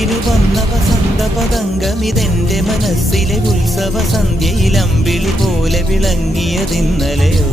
കൊയ്ത്തിനു വന്ന വസന്ത പതംഗമിതെന്റെ മനസ്സിലെ ഉത്സവ സന്ധ്യയിൽ അമ്പിളി പോലെ വിളങ്ങിയതിന്നലെയോ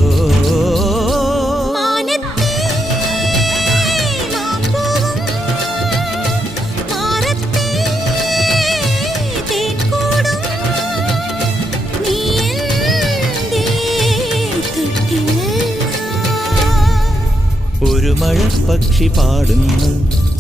ഒരു മഴ പക്ഷി പാടുന്നു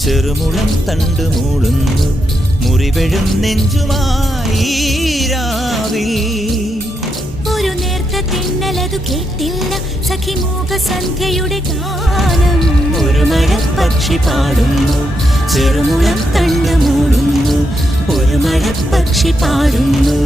ചെറുമുളം തണ്ട് മൂളുന്നു മുറിവെഴും നെഞ്ചുമായി രാവിൽ. ഒരു നേർത്ത തിന്നലതു കേട്ടില്ല സഖിമൂഖ സന്ധ്യയുടെ ഗാനം. ഒരു മഴ പക്ഷി പാടുന്നു ചെറുമുളം തണ്ട് മൂളുന്നു ഒരു മഴ പക്ഷി പാടുന്നു